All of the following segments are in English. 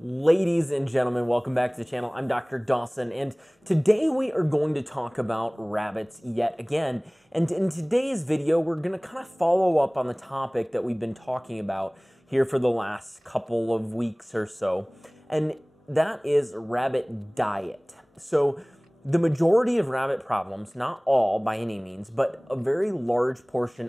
Ladies and gentlemen, welcome back to the channel. I'm Dr. Dawson, and today we are going to talk about rabbits yet again. And in today's video, we're going to kind of follow up on the topic that we've been talking about here for the last couple of weeks or so, and that is rabbit diet. So, the majority of rabbit problems, not all by any means, but a very large portion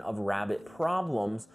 of rabbit problems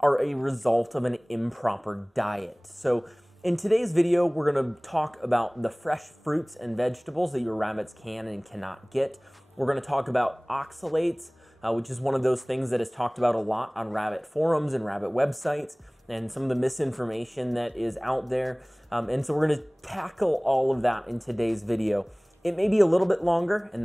are a result of an improper diet. So, in today's video, we're going to talk about the fresh fruits and vegetables that your rabbits can and cannot get. We're going to talk about oxalates, uh, which is one of those things that is talked about a lot on rabbit forums and rabbit websites, and some of the misinformation that is out there. Um, and so we're going to tackle all of that in today's video. It may be a little bit longer, and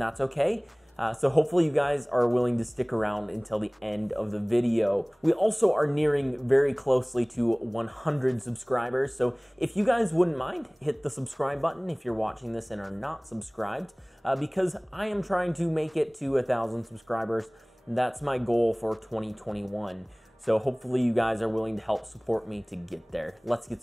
that's okay. Uh, so hopefully you guys are willing to stick around until the end of the video. We also are nearing very closely to 100 subscribers. So if you guys wouldn't mind, hit the subscribe button if you're watching this and are not subscribed, uh, because I am trying to make it to 1,000 subscribers. That's my goal for 2021. So hopefully you guys are willing to help support me to get there. Let's get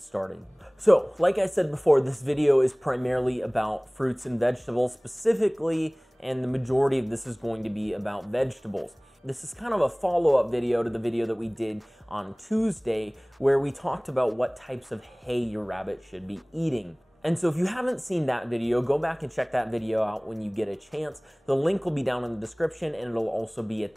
started. So, like I said before, this video is primarily about fruits and vegetables, specifically and the majority of this is going to be about vegetables. This is kind of a follow-up video to the video that we did on Tuesday where we talked about what types of hay your rabbit should be eating. And so if you haven't seen that video, go back and check that video out when you get a chance. The link will be down in the description and it'll also be at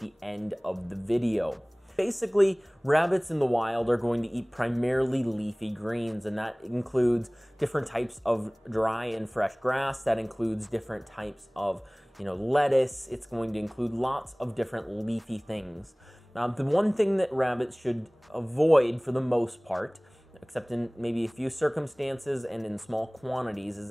the end of the video. Basically, rabbits in the wild are going to eat primarily leafy greens, and that includes different types of dry and fresh grass. That includes different types of you know, lettuce. It's going to include lots of different leafy things. Now, the one thing that rabbits should avoid for the most part, except in maybe a few circumstances and in small quantities, is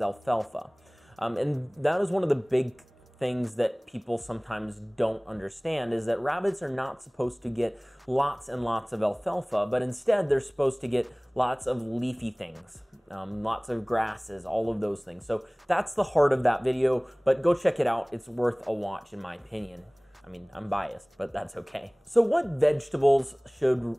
alfalfa. Um, and that is one of the big things that people sometimes don't understand is that rabbits are not supposed to get lots and lots of alfalfa, but instead they're supposed to get lots of leafy things um, lots of grasses, all of those things. So that's the heart of that video, but go check it out. It's worth a watch in my opinion. I mean, I'm biased, but that's okay. So what vegetables should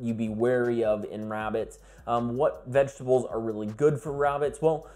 you be wary of in rabbits? Um, what vegetables are really good for rabbits? Well,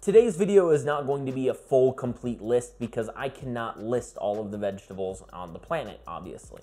today's video is not going to be a full, complete list because I cannot list all of the vegetables on the planet, obviously.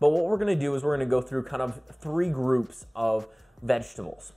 But what we're gonna do is we're gonna go through kind of three groups of vegetables.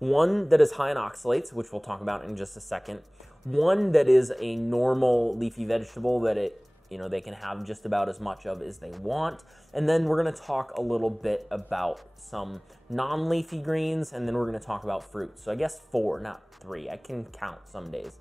One that is high in oxalates, which we'll talk about in just a second. One that is a normal leafy vegetable that it you know they can have just about as much of as they want. And then we're going to talk a little bit about some non-leafy greens and then we're going to talk about fruit. So i guess four not three. I can count some days.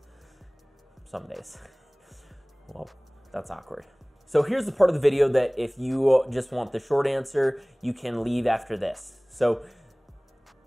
Some days. Well that's awkward. So here's the part of the video that if you just want the short answer you can leave after this. So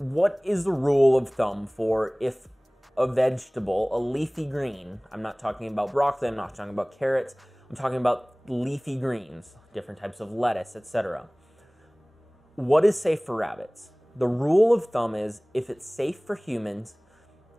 what is the rule of thumb for if a vegetable, a leafy green, I'm not talking about broccoli, I'm not talking about carrots, I'm talking about leafy greens, different types of lettuce, etc. What is safe for rabbits? The rule of thumb is if it's safe for humans,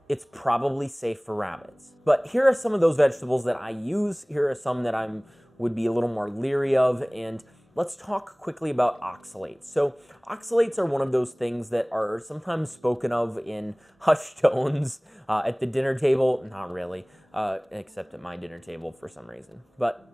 it's probably safe for rabbits. But here are some of those vegetables that I use. Here are some that I'm would be a little more leery of and let's talk quickly about oxalates. So oxalates are one of those things that are sometimes spoken of in hushed tones uh, at the dinner table. Not really, uh, except at my dinner table for some reason. But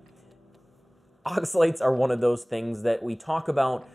oxalates are one of those things that we talk about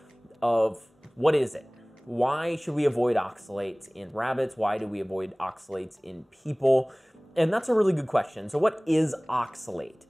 of what is it? Why should we avoid oxalates in rabbits? Why do we avoid oxalates in people? And that's a really good question. So what is oxalate?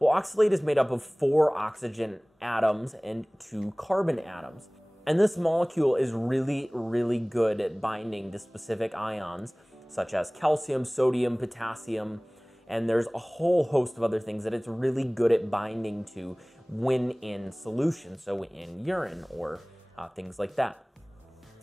Well, oxalate is made up of four oxygen atoms and two carbon atoms. And this molecule is really, really good at binding to specific ions, such as calcium, sodium, potassium, and there's a whole host of other things that it's really good at binding to when in solution, so in urine or uh, things like that.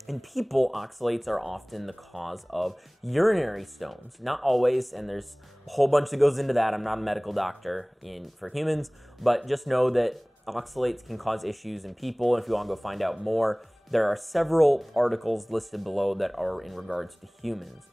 In people, oxalates are often the cause of urinary stones. Not always, and there's a whole bunch that goes into that. I'm not a medical doctor in for humans, but just know that oxalates can cause issues in people. If you want to go find out more, there are several articles listed below that are in regards to humans.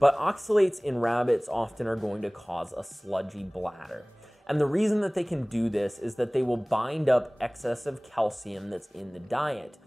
But oxalates in rabbits often are going to cause a sludgy bladder. And the reason that they can do this is that they will bind up excessive calcium that's in the diet.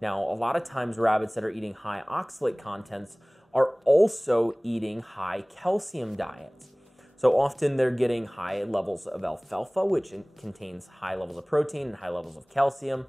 Now, a lot of times rabbits that are eating high oxalate contents are also eating high calcium diets. So often they're getting high levels of alfalfa, which contains high levels of protein and high levels of calcium,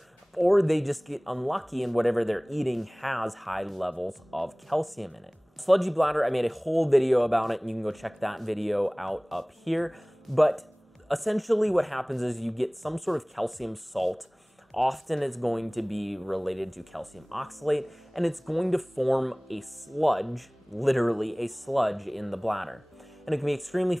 or they just get unlucky and whatever they're eating has high levels of calcium in it. Sludgy bladder, I made a whole video about it and you can go check that video out up here. But essentially what happens is you get some sort of calcium salt often it's going to be related to calcium oxalate and it's going to form a sludge, literally a sludge in the bladder. And it can be extremely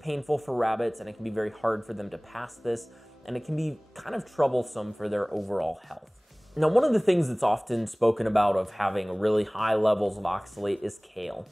painful for rabbits and it can be very hard for them to pass this and it can be kind of troublesome for their overall health. Now, one of the things that's often spoken about of having really high levels of oxalate is kale.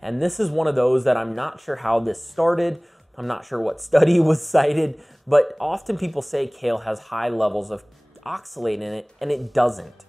And this is one of those that I'm not sure how this started. I'm not sure what study was cited, but often people say kale has high levels of oxalate in it, and it doesn't.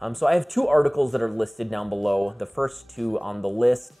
Um, so I have two articles that are listed down below, the first two on the list,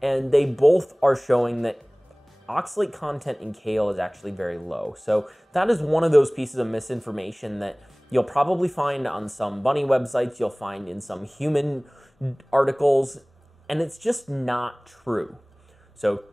and they both are showing that oxalate content in kale is actually very low. So that is one of those pieces of misinformation that you'll probably find on some bunny websites, you'll find in some human articles, and it's just not true. So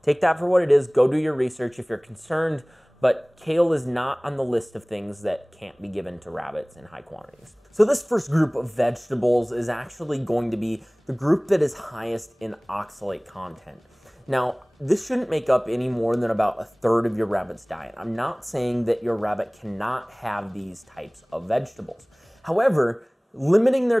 take that for what it is, go do your research if you're concerned but kale is not on the list of things that can't be given to rabbits in high quantities. So this first group of vegetables is actually going to be the group that is highest in oxalate content. Now, this shouldn't make up any more than about a third of your rabbit's diet. I'm not saying that your rabbit cannot have these types of vegetables. However, limiting their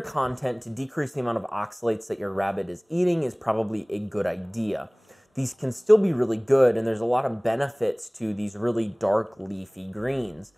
content to decrease the amount of oxalates that your rabbit is eating is probably a good idea these can still be really good and there's a lot of benefits to these really dark leafy greens,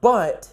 but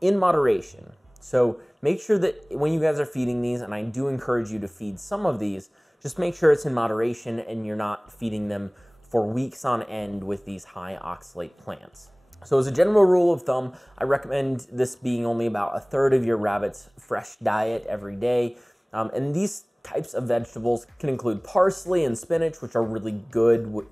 in moderation. So make sure that when you guys are feeding these, and I do encourage you to feed some of these, just make sure it's in moderation and you're not feeding them for weeks on end with these high oxalate plants. So as a general rule of thumb, I recommend this being only about a third of your rabbit's fresh diet every day. Um, and these types of vegetables can include parsley and spinach, which are really good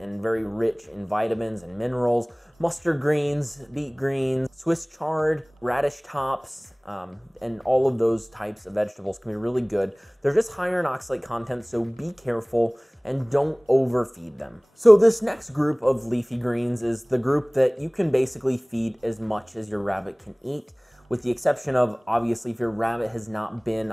and very rich in vitamins and minerals, mustard greens, beet greens, Swiss chard, radish tops, um, and all of those types of vegetables can be really good. They're just higher in oxalate content, so be careful and don't overfeed them. So this next group of leafy greens is the group that you can basically feed as much as your rabbit can eat with the exception of obviously if your rabbit has not been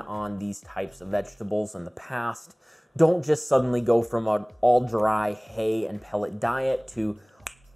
on these types of vegetables in the past, don't just suddenly go from an all dry hay and pellet diet to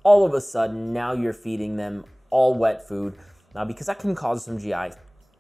all of a sudden now you're feeding them all wet food uh, because that can cause some GI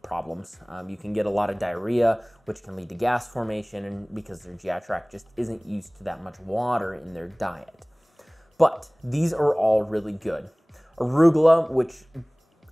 problems. Um, you can get a lot of diarrhea, which can lead to gas formation, and because their GI tract just isn't used to that much water in their diet. But these are all really good. Arugula, which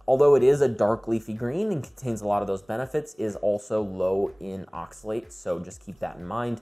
although it is a dark leafy green and contains a lot of those benefits, is also low in oxalate, so just keep that in mind.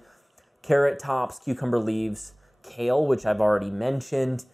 Carrot tops, cucumber leaves, kale, which I've already mentioned,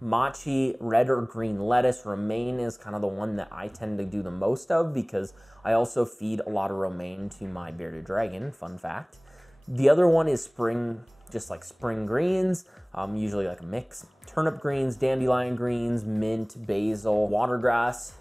mache, red or green lettuce, romaine is kind of the one that I tend to do the most of because I also feed a lot of romaine to my bearded dragon, fun fact. The other one is spring just like spring greens, um, usually like a mix. Turnip greens, dandelion greens, mint, basil, watercress,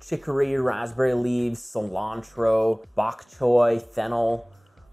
chicory, raspberry leaves, cilantro, bok choy, fennel,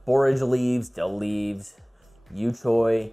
borage leaves, dill leaves, yu choy.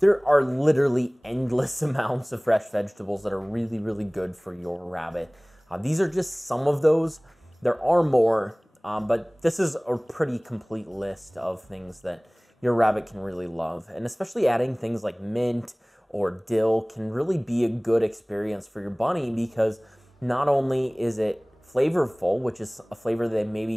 There are literally endless amounts of fresh vegetables that are really, really good for your rabbit. Uh, these are just some of those. There are more, um, but this is a pretty complete list of things that your rabbit can really love. And especially adding things like mint or dill can really be a good experience for your bunny because not only is it flavorful, which is a flavor they maybe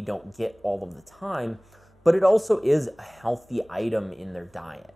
don't get all of the time, but it also is a healthy item in their diet.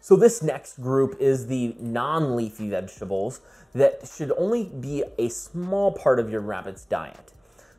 So this next group is the non-leafy vegetables that should only be a small part of your rabbit's diet.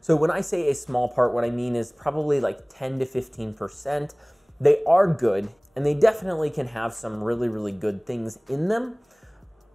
So when I say a small part, what I mean is probably like 10 to 15%. They are good, and they definitely can have some really, really good things in them,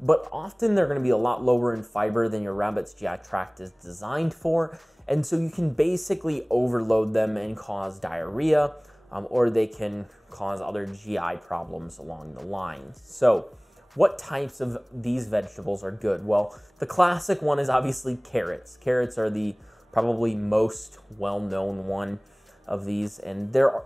but often they're gonna be a lot lower in fiber than your rabbit's GI tract is designed for, and so you can basically overload them and cause diarrhea, um, or they can cause other GI problems along the line. So what types of these vegetables are good? Well, the classic one is obviously carrots. Carrots are the probably most well-known one. of these, and they're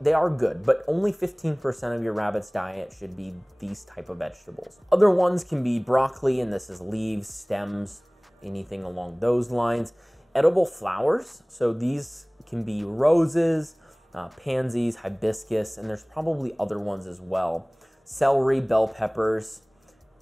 they are good, but only 15% of your rabbit's diet should be these type of vegetables. Other ones can be broccoli, and this is leaves, stems, anything along those lines. Edible flowers, so these can be roses, uh, pansies, hibiscus, and there's probably other ones as well. Celery, bell peppers,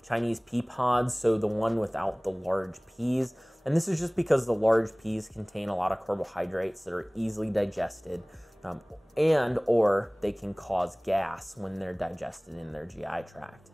Chinese pea pods, so the one without the large peas. And this is just because the large peas contain a lot of carbohydrates that are easily digested um, and or they can cause gas when they're digested in their GI tract.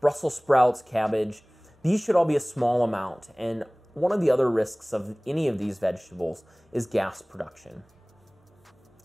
Brussels sprouts, cabbage, these should all be a small amount. And one of the other risks of any of these vegetables is gas production.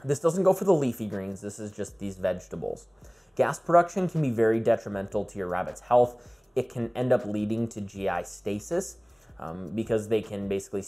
This doesn't go for the leafy greens, this is just these vegetables. Gas production can be very detrimental to your rabbit's health. It can end up leading to GI stasis um, because they can basically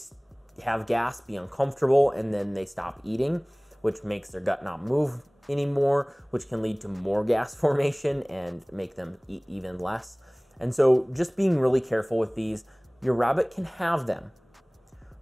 have gas, be uncomfortable, and then they stop eating, which makes their gut not move anymore, which can lead to more gas formation and make them eat even less. And so just being really careful with these, your rabbit can have them,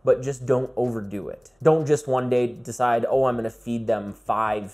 but just don't overdo it. Don't just one day decide, oh, I'm gonna feed them five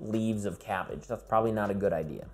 leaves of cabbage. That's probably not a good idea.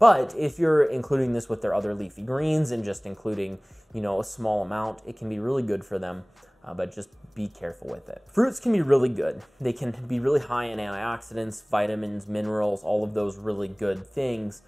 But if you're including this with their other leafy greens and just including, you know, a small amount, it can be really good for them, uh, but just be careful with it. Fruits can be really good. They can be really high in antioxidants, vitamins, minerals, all of those really good things.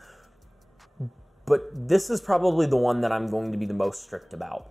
But this is probably the one that I'm going to be the most strict about.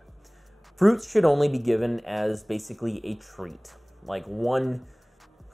Fruits should only be given as basically a treat, like one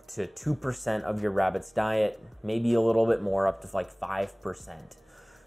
to 2% of your rabbit's diet, maybe a little bit more, up to like 5%.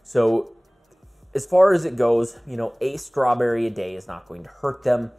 So, as far as it goes, you know, a strawberry a day is not going to hurt them.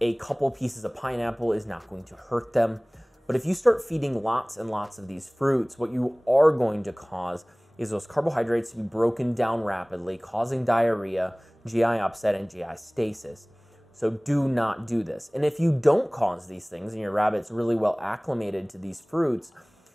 A couple pieces of pineapple is not going to hurt them. But if you start feeding lots and lots of these fruits, what you are going to cause is those carbohydrates to be broken down rapidly, causing diarrhea, GI upset, and GI stasis. So do not do this. And if you don't cause these things and your rabbit's really well acclimated to these fruits,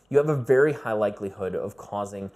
you have a very high likelihood of causing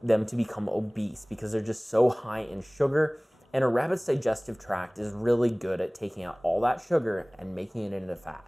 them to become obese because they're just so high in sugar. And a rabbit's digestive tract is really good at taking out all that sugar and making it into fat.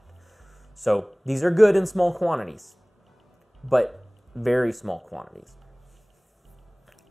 So these are good in small quantities, but very small quantities.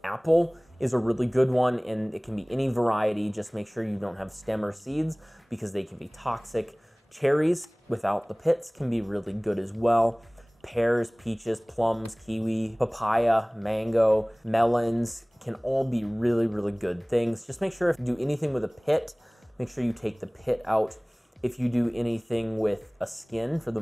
Apple is a really good one and it can be any variety. Just make sure you don't have stem or seeds because they can be toxic. Cherries without the pits can be really good as well. Pears, peaches, plums, kiwi, papaya, mango, melons can all be really, really good things. Just make sure if you do anything with a pit, make sure you take the pit out. If you do anything with a skin, for the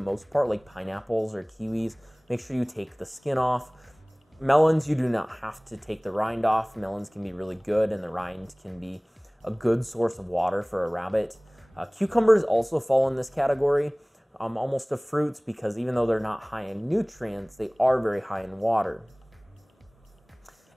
most part, like pineapples or kiwis, make sure you take the skin off. Melons, you do not have to take the rind off. Melons can be really good, and the rind can be a good source of water for a rabbit. Uh, cucumbers also fall in this category, um, almost of fruits, because even though they're not high in nutrients, they are very high in water.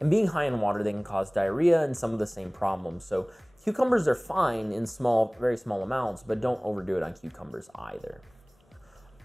And being high in water, they can cause diarrhea and some of the same problems. So cucumbers are fine in small, very small amounts, but don't overdo it on cucumbers either.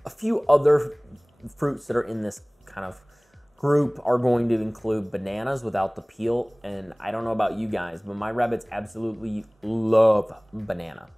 A few other fruits that are in this kind of group are going to include bananas without the peel. And I don't know about you guys, but my rabbits absolutely love banana.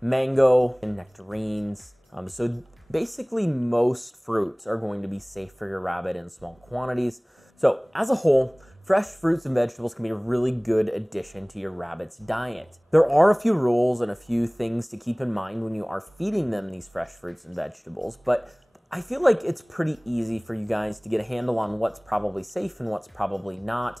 Mango and nectarines. Um, so basically most fruits are going to be safe for your rabbit in small quantities. So as a whole, fresh fruits and vegetables can be a really good addition to your rabbit's diet. There are a few rules and a few things to keep in mind when you are feeding them these fresh fruits and vegetables, but I feel like it's pretty easy for you guys to get a handle on what's probably safe and what's probably not,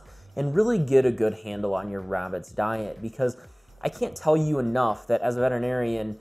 and really get a good handle on your rabbit's diet because I can't tell you enough that as a veterinarian,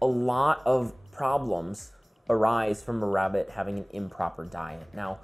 a lot of problems arise from a rabbit having an improper diet. Now,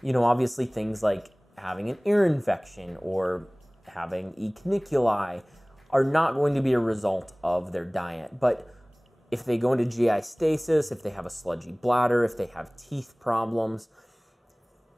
you know, obviously things like having an ear infection or having E. cuniculi are not going to be a result of their diet, but if they go into GI stasis, if they have a sludgy bladder, if they have teeth problems,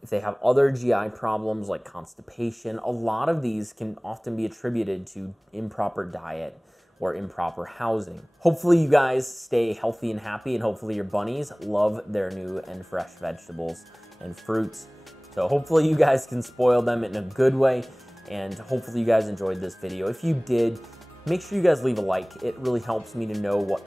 if they have other GI problems like constipation, a lot of these can often be attributed to improper diet or improper housing. Hopefully, you guys stay healthy and happy, and hopefully, your bunnies love their new and fresh vegetables and fruits. So, hopefully, you guys can spoil them in a good way, and hopefully, you guys enjoyed this video. If you did, make sure you guys leave a like. It really helps me to know what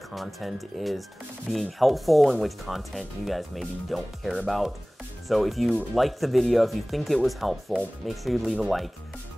content is being helpful and which content you guys maybe don't care about. So if you liked the video, if you think it was helpful, make sure you leave a like.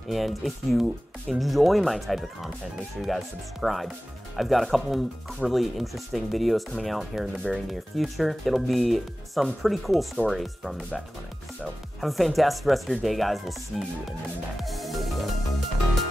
And if you enjoy my type of content, make sure you guys subscribe. I've got a couple really interesting videos coming out here in the very near future. It'll be some pretty cool stories from the vet clinic. So have a fantastic rest of your day, guys. We'll see you in the next video.